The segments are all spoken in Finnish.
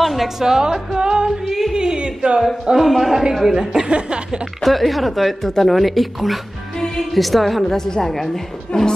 Onneksi olkoon. Kiitos. Oh, mä ikinä. toi on ihana toi tota noin, ikkuna. Niin. Siis toi on ihana tää sisäänkäynti.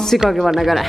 Sikakivan näköinen.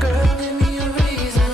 Girl, give me a reason,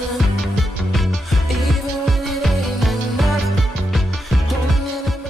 even when it ain't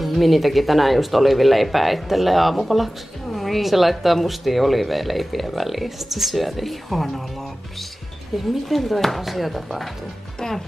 enough. Mini teki tänään just oliivileipää itselleen aamupalaksi. Se laittaa mustia oliiveja leipien väliin, sit se syö niitä. Ihana lapsi. Siis miten toi asia tapahtuu? Tälleen.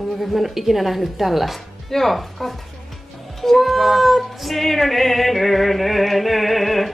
Oh my God, mä en oo ikinä nähnyt tällaista. Joo, katso. What? Niin, niin, niin, niin, niin.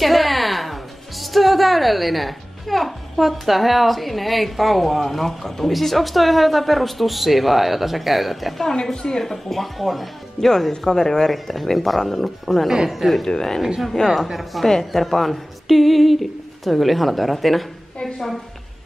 Get down. Siis toi on täydellinen. Joo, What the hell? siinä ei kauaa nokka tuli. Siis onks toi ihan jotain perustussia vaan, jota sä käytät? Ja... Tää on niinku siirtokuva kone. Joo, siis kaveri on erittäin hyvin parantunut. Olen ollut tyytyväinen. Eikö se Joo, Peter Pan? Peter Pan. Diidi. Toi on kyllä ihana toi rätinä. Eikö se ole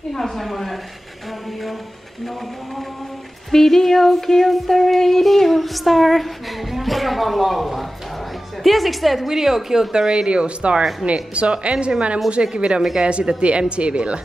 ihan semmoinen radio? No, Video killed the radio star. Eikö se? Tiesitkö te, että Video Killed the Radio Star, niin se on ensimmäinen musiikkivideo, mikä esitettiin MTVllä.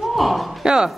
No, Joo.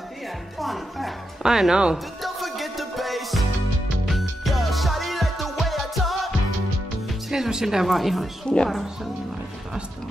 I know. On silleen vaan ihan suorassa, niin laitetaan sitä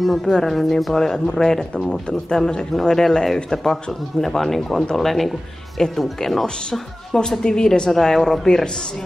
Mä oon pyörännyt niin paljon, että mun reidet on muuttunut tämmöiseksi. Ne on edelleen yhtä paksut, mutta ne vaan niinku on tolleen niinku etukenossa. Me ostettiin 500 euroa pirssi.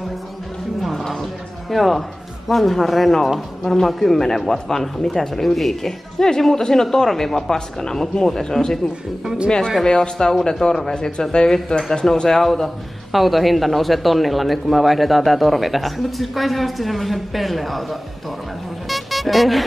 Joo, vanha Renault, varmaan 10 vuotta vanha, mitä se oli ylikin. No ei se muuta, siinä on torvi vaan paskana, mutta muuten se on sit, sit mies voi- kävi ostaa uuden torveen, sit se on, ei vittu, että tässä nousee auto, autohinta nousee tonnilla nyt, kun me vaihdetaan tää torvi tähän. Mutta siis kai se osti semmoisen pelleautotorven, semmoisen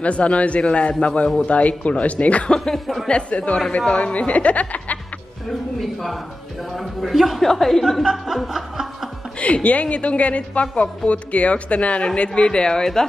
Mä sanoin silleen, että mä voin huutaa ikkunoista niin kunnes se torvi toimii. semmoinen kumikana, mitä. Joo, ai Jengi tunkee niitä pakoputkia, onks te nähnyt niitä videoita?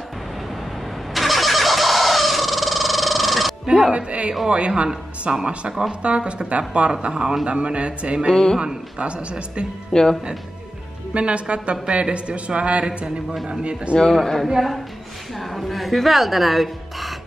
Nehän nyt ei oo ihan samassa kohtaa, koska tää partahan on tämmönen, että se ei mene mm. ihan tasaisesti. Joo. Et mennään katsoa peilistä, jos sua häiritsee, niin voidaan niitä Joo, siirtää vielä. Hyvältä näyttää.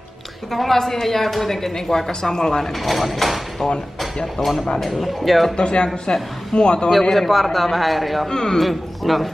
Mutta tavallaan siihen jää kuitenkin niinku aika samanlainen kova niin ton ja ton välillä. Joo. Et tosiaan kun se muoto on Joku se parta on vähän eri joo. Mm. No.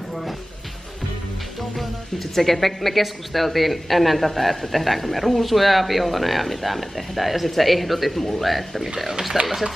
Nyt sit se, me- me keskusteltiin ennen tätä, että tehdäänkö me ruusuja ja pioneja ja mitä me tehdään. Ja sit sä ehdotit mulle, että miten olisi tällaiset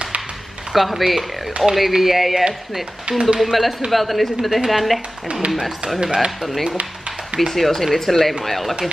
kahvi olivijeejeet, niin tuntui mun mielestä hyvältä, niin sit me tehdään ne. Et mun mielestä se on hyvä, että on niinku visio sillä itse leimaajallakin.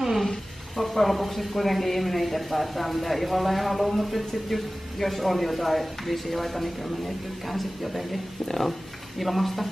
Mm. Loppujen lopuksi kuitenkin ihminen itse päättää mitä iholla ja haluaa, mutta sit just, jos on jotain visioita, niin kyllä mä niitä tykkään sit jotenkin Joo, ilmasta.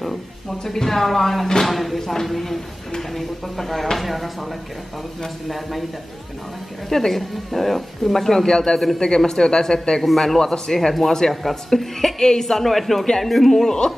joo. Mutta se pitää olla aina sellainen design, mihin, minkä niinku totta kai asiakas allekirjoittaa, mutta myös silleen, että mä itse pystyn allekirjoittamaan. Tietenkin, joo, joo. Kyllä mäkin olen kieltäytynyt tekemästä jotain settejä, kun mä en luota siihen, että mun asiakkaat ei sano, että ne on käynyt mulla.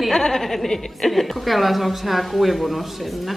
Niin. niin. Niin. Kokeillaan, onko hän kuivunut sinne.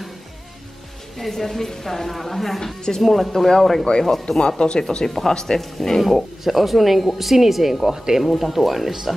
Ei sieltä mitään enää lähde. Siis mulle tuli aurinko ihottumaan tosi tosi pahasti. Niin kuin, se osui niin kuin sinisiin kohtiin mun tatuoinnissa.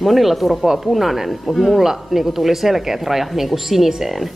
Monilla turpoaa punainen, mutta mm. mulla niin kuin, tuli selkeät rajat niin kuin siniseen,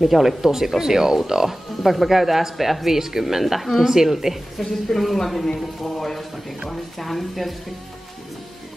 mikä oli tosi tosi outoa. Vaikka mä käytän SPF 50, mm. niin silti. Ja siis kyllä mullakin niinku kohoo jostakin kohdasta. Sehän nyt tietysti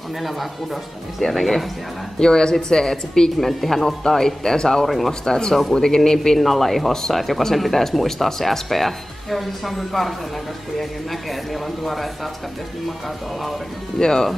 on elävää kudosta, niin se Tietenkin. on siellä. Joo, ja sitten se, että se pigmenttihän ottaa itteensä auringosta, että mm. se on kuitenkin niin pinnalla ihossa, että jokaisen mm. pitäisi muistaa se SPF. Joo, siis se on kyllä karsen näköistä, kun jengi näkee, että niillä on tuoreet tatskat ja sitten makaa tuolla auringossa. Joo.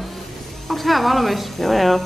Onks hän valmis? Joo, joo.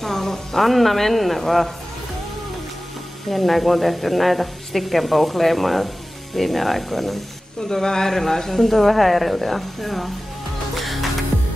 Saa aloittaa. Anna mennä vaan. Jännää, kun on tehty näitä stick and viime aikoina. Tuntuu vähän erilaiselta. Tuntuu vähän eriltä. joo. Joo.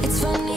It's funny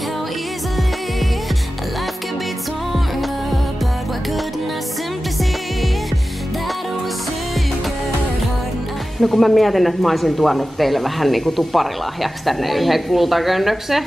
No kun mä mietin, että mä olisin tuonut teille vähän niinku tuparilahjaksi tänne yhden kultakönnöksen.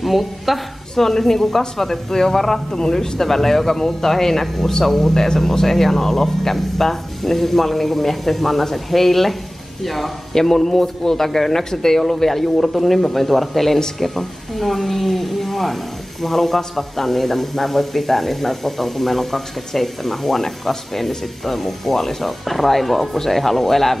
Mutta se on nyt niinku kasvatettu ja varattu mun ystävälle, joka muuttaa heinäkuussa uuteen semmoiseen hienoon loftkämppään. Niin sit mä olin niinku miettinyt, että mä annan sen heille. Joo. Ja mun muut kultakönnökset ei ollut vielä juurtunut, niin mä voin tuoda teille ensi kerran. No niin, ihanaa. Kun mä haluan kasvattaa niitä, mutta mä en voi pitää niitä meillä kotona, kun meillä on 27 huonekasvia, niin sitten toi mun puoliso raivoo, kun se ei halua elää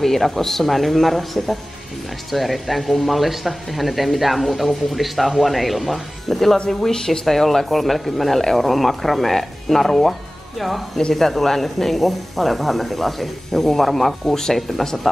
viidakossa. Mä en ymmärrä sitä. Mielestäni se on erittäin kummallista. Eihän ne tee mitään muuta kuin puhdistaa huoneilmaa. Mä tilasin Wishista jollain 30 eurolla makramee narua. Joo. Niin sitä tulee nyt niinku, paljonkohan mä tilasin? Joku varmaan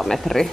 600-700 metriä.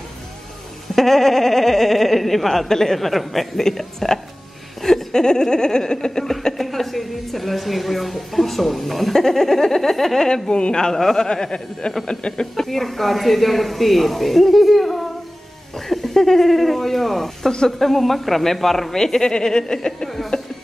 niin mä ajattelin, että mä rupean Ihan siitä itsellesi niinku jonkun asunnon. Bungalow. Virkkaat siitä jonkun tiipiin. joo, joo. Tossa on toi mun makrame-parvi.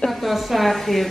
Kato sääkin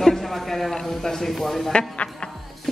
toisella kädellä huutaisi puolilla.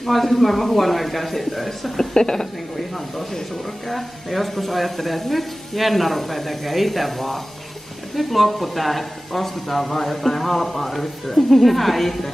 Mä oon siis maailman huonoin käsitöissä. Siis niinku ihan tosi surkea. Ja joskus ajattelin, että nyt Jenna rupeaa tekemään itse vaan. Et nyt loppu tää, että ostetaan vaan jotain halpaa ryttyä. Tehdään itse.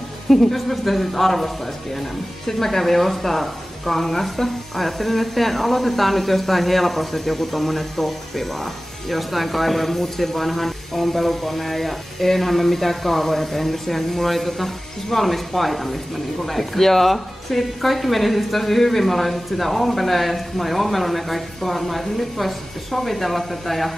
Jos mä sitä sit arvostaisikin enemmän. Sitten mä kävin ostaa kangasta. Ajattelin, että teen- aloitetaan nyt jostain helposta, että joku tommonen toppi vaan. Jostain kaivoin mutsin vanhan ompelukoneen ja enhän mä mitään kaavoja tehnyt siihen. Mulla oli tota, siis valmis paita, mistä mä niinku leikkaan. Joo. Sitten kaikki meni siis tosi hyvin, mä aloin sit sitä ompelee ja sitten mä olin ommellut ne kaikki kohdat, mä olin, että nyt vois sovitella tätä ja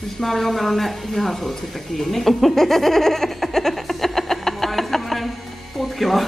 siis mä olin ommellut ne hihansuut sitten kiinni. Mulla oli semmonen putkilo.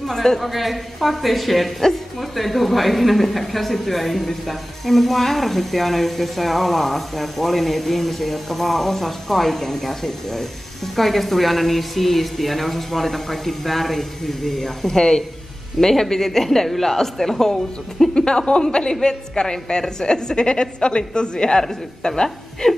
Mä olin, että okei, okay, fuck this shit. Musta ei tule ikinä mitään käsityöihmistä. Ei, mutta mua ärsytti aina just jossain ala-asteella, kun oli niitä ihmisiä, jotka vaan osas kaiken käsityöitä. Sitten kaikesta tuli aina niin siistiä ja ne osas valita kaikki värit hyvin. Ja... Hei, meidän piti tehdä yläasteella housut, niin mä ompelin vetskarin perseeseen. Se oli tosi ärsyttävää.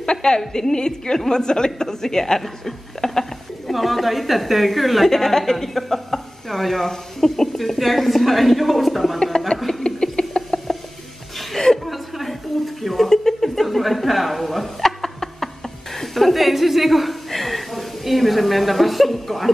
Mä käytin niitä kyllä, mutta se oli tosi ärsyttävää. Jumalauta, itse tein kyllä käytän. joo, joo. Siis tiedätkö, se on joustamatonta. Mä oon sellainen putkilo, mistä tulee pää ulos. Mä tein siis niinku ihmisen mentävän sukaan.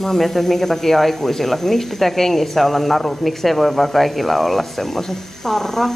Mä oon miettinyt, minkä takia aikuisilla, miksi pitää kengissä olla narut, miksi ei voi vaan kaikilla olla semmoset. Tarra.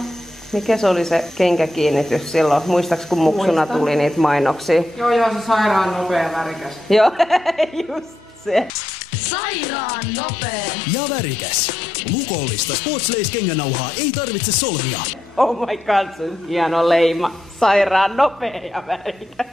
Mikä se oli se kenkäkiinnitys silloin? Muistaaks kun muksuna Muistan. tuli niitä mainoksia? Joo, joo, se sairaan nopea värikäs. Joo, just se. Sairaan nopea. Ja värikäs. Mukollista Sportslace kengänauhaa ei tarvitse solmia. Oh my god, se on hieno leima. Sairaan nopea ja värikäs.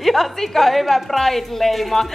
Ihan sika hyvä Pride-leima.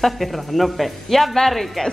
Sairaan nopea ja värikäs.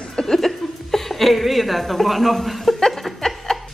Ei riitä, että on vaan nopea.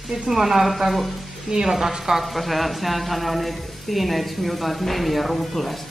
Sitten mua naurattaa, kun Niilo 22, sehän sanoo niitä Teenage Mutant Ninja Ruthless.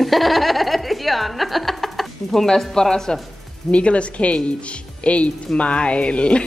Ihana. Mun mielestä paras on Nicolas Cage, 8 Mile.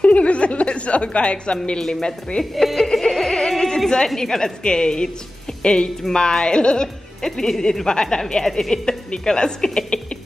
Se on kahdeksan millimetriä. Niin sit se on Nicolas Cage, 8 Mile. Niin sit mä aina mietin, että Nicolas Cage.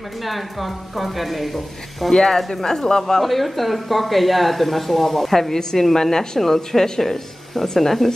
Mä näen ka- kake niinku. Kake. Jäätymässä Mä olin just sanonut kake jäätymässä lavalla. Have you seen my national treasures? Oletko nähnyt?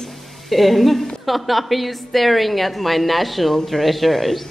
En. Oh, are you staring at my national treasures?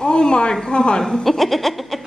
Oh my god.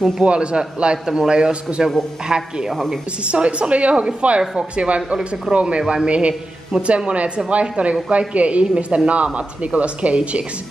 Mun puoliso laittoi mulle joskus joku häki johonkin. Siis se oli, se oli johonkin Firefoxiin vai oliko se Chromeen vai mihin. Mut semmonen, että se vaihtoi niinku kaikkien ihmisten naamat Nicolas Cageiksi.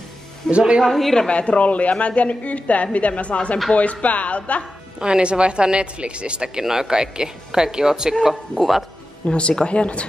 Ja se oli ihan hirveä trolli ja mä en tiennyt yhtään, että miten mä saan sen pois päältä. Ai niin, se vaihtaa Netflixistäkin noin kaikki, kaikki otsikkokuvat. Ne on sikahienot.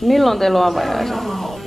Milloin teillä on avajaiset?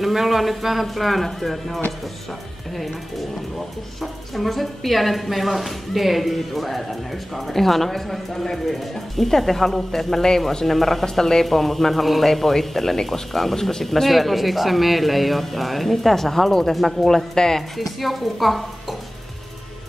No me ollaan nyt vähän pläänätty, että ne olisi tossa heinäkuun lopussa. Semmoiset pienet, meillä on DJ tulee tänne yksi kaveri. Ihana. Soittaa levyjä ja... Mitä te haluatte, että mä leivoin sinne? Mä rakastan leipoa, mutta mä en halua leipoa itselleni koskaan, koska sit mä syön liikaa. meille jotain? Mitä sä haluut, että mä kuule tee? Siis joku kakku.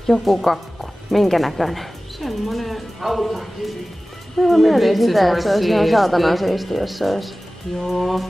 Joku kakku. Minkä näköinen? Semmonen... Mä mietin sitä, että se olisi ihan siistiä. saatana siisti, jos se olisi. Joo.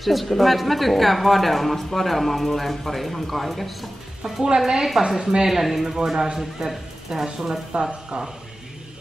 Siis mä, mä tykkään vadelmasta. Vadelma on mun lemppari ihan kaikessa. Mä kuulen leipasis meille, niin me voidaan sitten tehdä sulle tatkaa.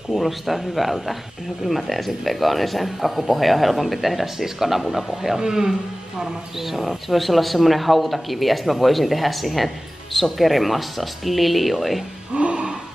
Kuulostaa hyvältä. No kyllä mä teen sit vegaanisen. Kakkupohja on helpompi tehdä siis kananmunapohjalla. Mm, varmasti Se, joo. on- se voisi olla semmonen hautakivi ja sit mä voisin tehdä siihen sokerimassasta liljoi.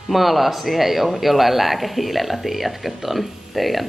Maalaa siihen jo, jollain lääkehiilellä, tiedätkö ton teidän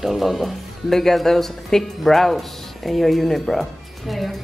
ton logo. Look at those thick brows. Ei oo unibrow. Ei.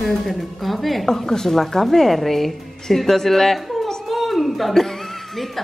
Löytänyt kaveri. Onko sulla kaveri? Sitten on silleen, Mulla on monta. ne on. Mitä?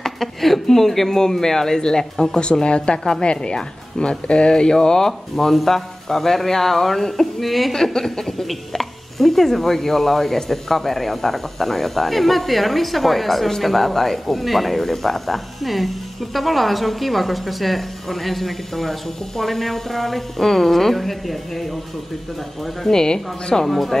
munkin mummi oli sille, onko sulla jotain kaveria? Mä oot, öö, joo, monta kaveria on. Niin. Mitä? Miten se voikin olla oikeasti, että kaveri on tarkoittanut jotain En mä tiedä, missä on poikaystävää niinku- tai kumppani Niin. ylipäätään? Niin, mutta tavallaan se on kiva, koska se on ensinnäkin tällainen sukupuolineutraali. Mm. Se ei ole heti, että hei, onko sulla tyttö tai poika Niin, kaveri, se on muuten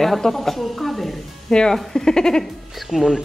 ihan totta. Onko sulla kaveri? Joo. Mun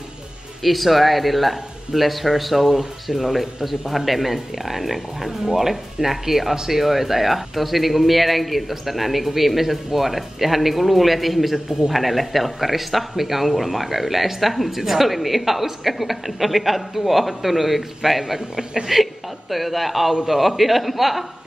isoäidillä, bless her soul, sillä oli tosi paha dementia ennen kuin hän kuoli. Näki asioita ja tosi niinku mielenkiintoista nämä niinku viimeiset vuodet. Ja hän niinku luuli, että ihmiset puhuu hänelle telkkarista, mikä on kuulemma aika yleistä. Mutta sitten se oli niin hauska, kun hän oli ihan tuohtunut yksi päivä, kun se katsoi jotain auto-ohjelmaa.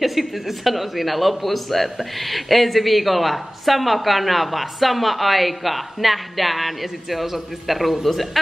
Ja sitten se sanoi siinä lopussa, että ensi viikolla sama kanava, sama aika, nähdään. Ja sitten se osoitti sitä ruutua se!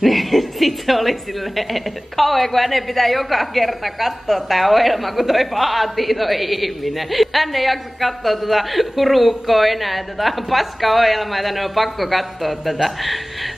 Niin sitten se oli silleen, kauhean kun hänen pitää joka kerta katsoa tää ohjelma, kun toi vaatii toi ihminen. Hän ei jaksa katsoa tuota hurukkoa enää, on paska ohjelma, että ne on pakko katsoa tätä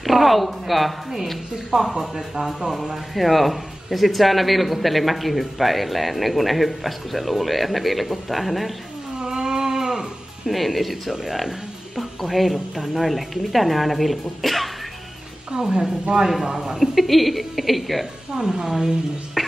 raukkaa. Niin, siis pakotetaan tolleen. Joo. Ja sitten se aina vilkutteli mäkihyppäjille ennen kuin ne hyppäs, kun se luuli, että ne vilkuttaa hänelle. Niin, niin sit se oli aina pakko heiluttaa noillekin. Mitä ne aina vilkuttaa? Kauhean kuin vaivaavat. Eikö? Vanhaa ihmistä.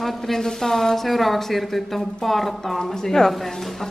Ajattelin tota, seuraavaksi siirtyä tuohon partaan. Mä teen tota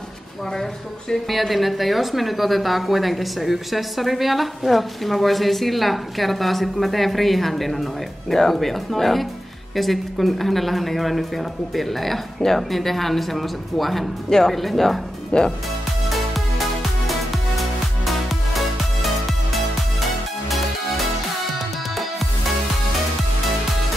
varjostuksia. Mietin, että jos me nyt otetaan kuitenkin se yksessori vielä, Joo. niin mä voisin sillä kertaa, sit, kun mä teen freehandina noi, ne Joo. kuviot noihin. Joo. Ja sitten kun hänellähän ei ole nyt vielä pupilleja, Joo. niin tehdään ne semmoset vuohen Joo, pupillit. joo, joo.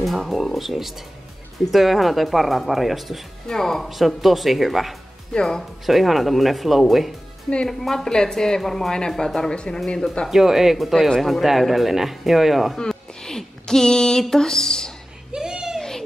Ihan hullu siisti. Nyt toi on ihana toi parran varjostus. Joo, Se on tosi hyvä. Joo. Se on ihana tommonen flowi. Niin, no, kun mä ajattelin, että se ei varmaan enempää tarvi. Siinä on niin tota... Joo, ei kun toi on ihan täydellinen. Joo, joo. Mm. Kiitos.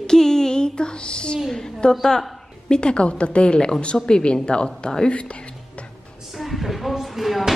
Kiitos. Tota, mitä kautta teille on sopivinta ottaa yhteyttä? Sähköposti ja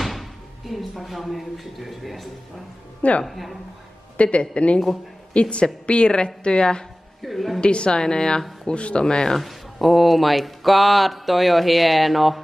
Instagramin yksityisviestit. Joo. Te teette niinku itse piirrettyjä Kyllä. designeja, customeja. Oh my god, toi on hieno.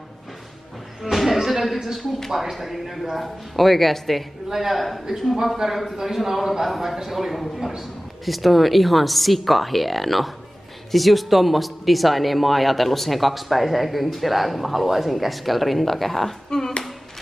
Se löytyy itse kupparistakin nykyään. Oikeesti. Kyllä, ja yksi mun vakkari otti ton isona olkapäähän, vaikka se oli kupparissa. Siis toi on ihan sikahieno. Siis just tommosta designia mä oon ajatellut siihen kaksipäiseen kynttilään, kun mä haluaisin keskellä rintakehää. Mm.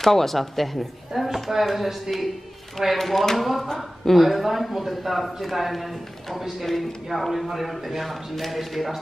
Kauan sä oot tehnyt? Täyspäiväisesti reilu kolme vuotta Mm. tai jotain, mutta että sitä ennen opiskelin ja olin harjoittelijana silleen ristiin joku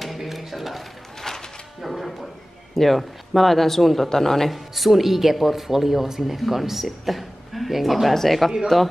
Joo. Mä laitan sun, tota, no, niin, sun IG-portfolio sinne kans sitten. Jengi pääsee kattoo.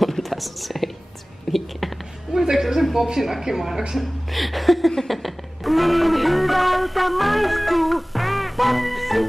Monta seit. Mikä? Muistatko sen popsinakkimainoksen?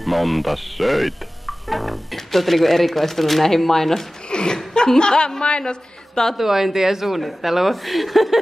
Monta söit. Te olette niinku erikoistunut näihin mainos... mainos tatuointien suunnitteluun.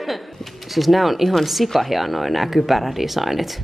siis nämä on ihan sikahianoja nämä kypärädesignit.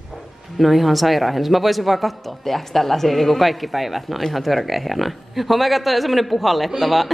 Ne on ihan sairaan. Mä voisin vaan katsoa, tiedäks, tällaisia niin kuin kaikki päivät. Ne on ihan törkeä hienoja. Oh god, toi on semmonen puhallettava.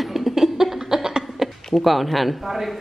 Kuka on hän? Kari.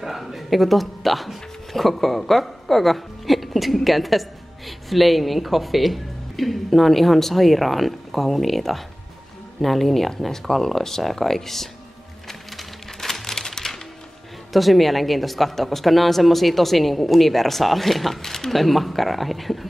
Niinku totta. Koko, koko, koko. Tykkään tästä Flaming Coffee. Nämä on ihan sairaan kauniita. Nämä linjat näissä kalloissa ja kaikissa. Tosi mielenkiintoista katsoa, koska nämä on semmosia tosi niinku universaaleja. Toi makkara on hieno.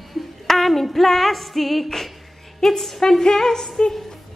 I'm in plastic. It's fantastic.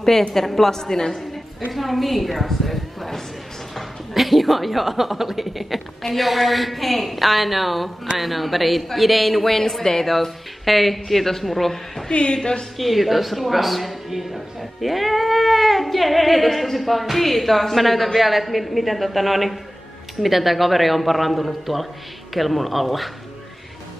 Peter Plastinen. Eikö ne ollut Mean Girls se Classics? joo, joo, oli. And you're wearing pink. I know, I know, but it, it ain't Wednesday though. Hei, kiitos Muru. Kiitos, Kiitos, rakas. Tuhannet kiitokset. Yeah! Kiitos tosi paljon. Kiitos. Mä näytän vielä, että mi- miten, tota, no, niin, miten tämä kaveri on parantunut tuolla kelmun alla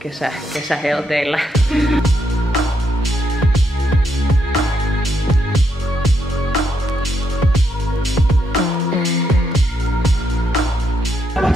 kesä, kesähelteillä.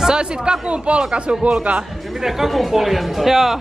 Saisit kakun polkasu, kuulkaa. Ja miten kakun poljentaa? Joo.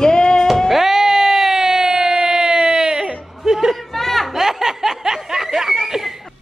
Jee! Yeah. Hey!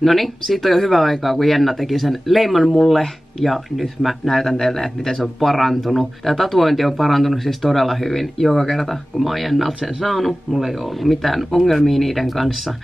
Noniin, siitä on jo hyvä aikaa, kun Jenna teki sen leiman mulle. Ja nyt mä näytän teille, että miten se on parantunut. Tää tatuointi on parantunut siis todella hyvin. Joka kerta, kun mä oon Jennalta sen saanut, mulla ei ole ollut mitään ongelmia niiden kanssa.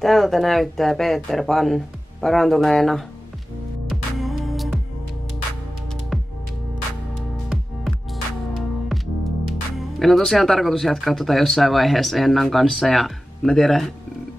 Tältä näyttää Peter Pan parantuneena. Meillä on tosiaan tarkoitus jatkaa tota jossain vaiheessa Jennan kanssa ja mä tiedän,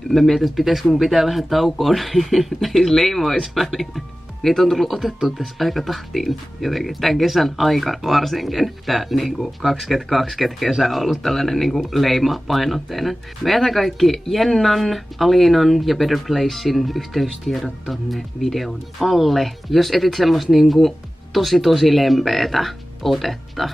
mä mietin, että pitäisikö mun pitää vähän taukoon näissä leimoissa välillä. Niitä on tullut otettu tässä aika tahtiin jotenkin, tämän kesän aika varsinkin. Tää niinku 2020 kesä on ollut tällainen niinku leima-painotteinen. Mä jätän kaikki Jennan, Alinan ja Better Placein yhteystiedot tonne videon alle. Jos etit semmoista niinku tosi tosi lempeetä otetta,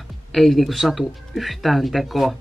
ei niinku satu yhtään teko,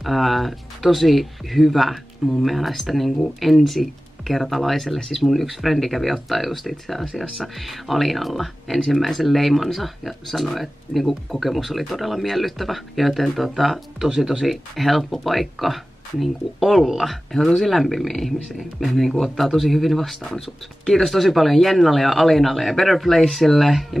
ää, tosi hyvä mun mielestä niinku ensi kertalaiselle, siis mun yksi frendi kävi ottaa just itse asiassa Alinalla ensimmäisen leimansa ja sanoi, että niinku, kokemus oli todella miellyttävä. Joten tota, tosi tosi helppo paikka niin kuin olla. He on tosi lämpimiä ihmisiä. Ja niin kuin ottaa tosi hyvin vastaan sut. Kiitos tosi paljon Jennalle ja Alinalle ja Better Placeille. Ja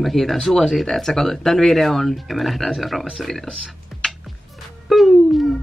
mä kiitän sua siitä, että sä katsoit tämän videon. Ja me nähdään seuraavassa videossa. Boom!